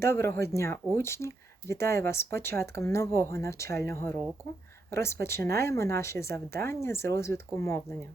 Доброго дня, учні! Вітаю вас з початком нового навчального року. Розпочинаємо наші завдання з розвитку мовлення.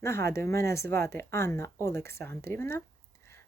Нагадую, мене звати Анна Олександрівна.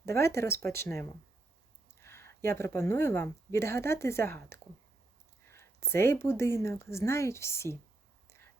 Давайте розпочнемо. Я пропоную вам відгадати загадку. Цей будинок знають всі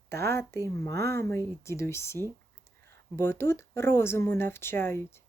тати, мами, дідусі, бо тут розуму навчають,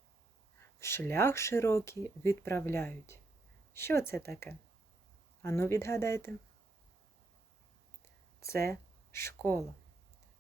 в шлях широкий відправляють. Що це таке? Ану, відгадайте. Це школа.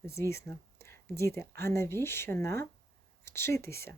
Звісно, діти, а навіщо нам вчитися?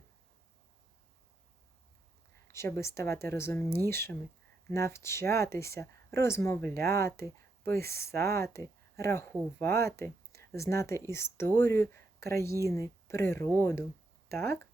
Щоби ставати розумнішими, навчатися, розмовляти, писати, рахувати, знати історію країни, природу. Так?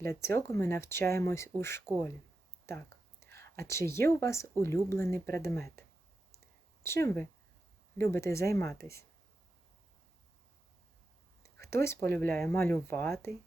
Для цього ми навчаємось у школі. Так. А чи є у вас улюблений предмет? Чим ви любите займатись? Хтось полюбляє малювати,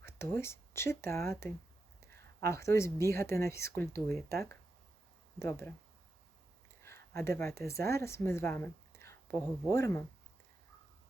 хтось читати, а хтось бігати на фізкультурі, так? Добре. А давайте зараз ми з вами поговоримо,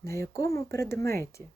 на якому предметі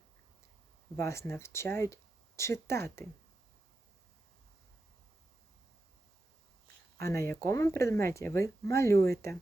вас навчають читати. А на якому предметі ви малюєте?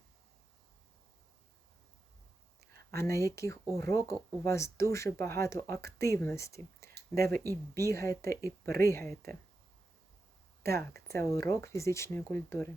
А на яких уроках у вас дуже багато активності, де ви і бігаєте, і пригаєте? Так, це урок фізичної культури.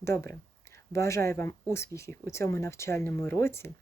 Добре. Бажаю вам успіхів у цьому навчальному році.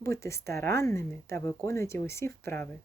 Будьте старанними та виконуйте усі вправи.